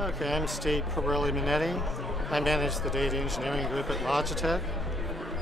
Okay, I'm Steve Perelli Minetti. I manage the data engineering group at Logitech.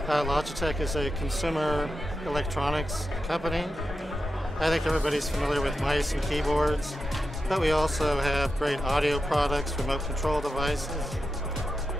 Uh, Logitech is a consumer electronics company. I think everybody's familiar with mice and keyboards, but we also have great audio products, remote control devices,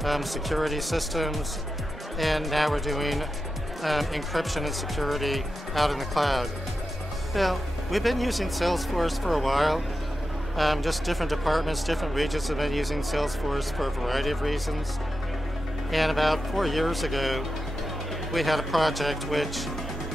um, security systems, and now we're doing um, encryption and security out in the cloud. Now, we've been using Salesforce for a while. Um, just different departments, different regions have been using Salesforce for a variety of reasons. And about four years ago, we had a project which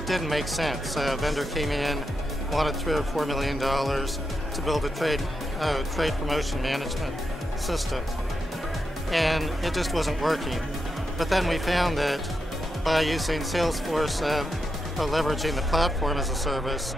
didn't make sense. A vendor came in, wanted three or four million dollars to build a trade uh, trade promotion management system, and it just wasn't working. But then we found that by using Salesforce, uh, leveraging the platform as a service,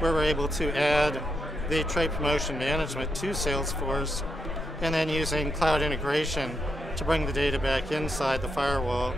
we were able to add the trade promotion management to Salesforce and then using cloud integration to bring the data back inside the firewall.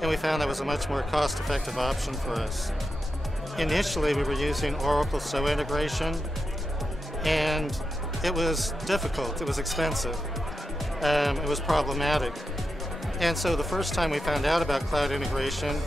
And we found that was a much more cost effective option for us. Initially, we were using Oracle SOA integration, and it was difficult, it was expensive, um, it was problematic. And so the first time we found out about cloud integration,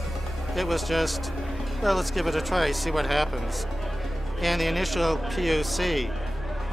it was just, well, let's give it a try, see what happens. And the initial POC,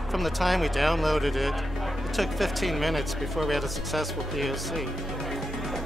from the time we downloaded it, it took 15 minutes before we had a successful POC,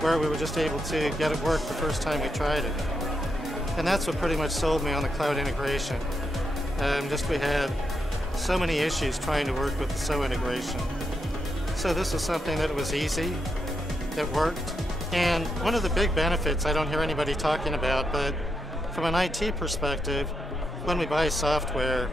where we were just able to get it work the first time we tried it. And that's what pretty much sold me on the cloud integration. Um, just we had so many issues trying to work with the SOA integration. So this was something that was easy, that worked. And one of the big benefits I don't hear anybody talking about, but from an IT perspective, when we buy software,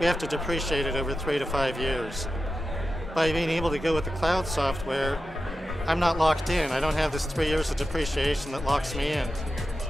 we have to depreciate it over three to five years. By being able to go with the cloud software, I'm not locked in. I don't have this three years of depreciation that locks me in.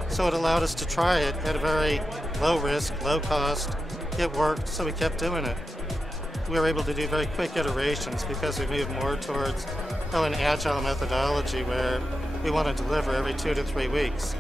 So it allowed us to try it at a very low risk, low cost. It worked, so we kept doing it. We were able to do very quick iterations because we moved more towards oh, an agile methodology where we want to deliver every two to three weeks.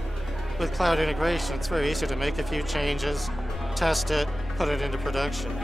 With cloud integration, it's very easy to make a few changes, test it, put it into production.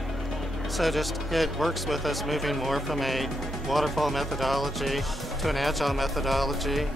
So just it works with us moving more from a waterfall methodology to an agile methodology.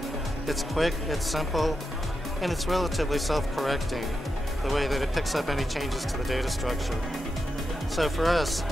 It's quick, it's simple, and it's relatively self-correcting, the way that it picks up any changes to the data structure. So for us,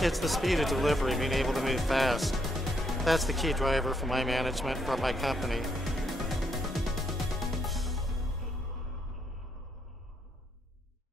it's the speed of delivery, being able to move fast. That's the key driver for my management, for my company.